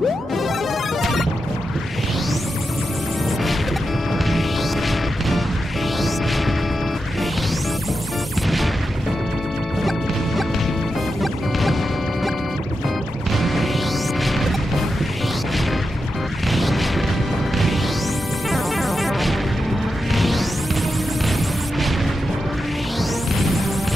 Woo!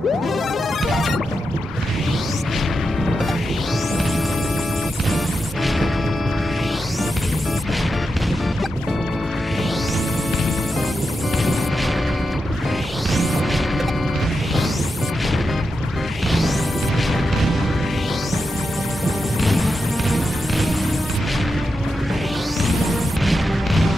Woo!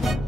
Bye.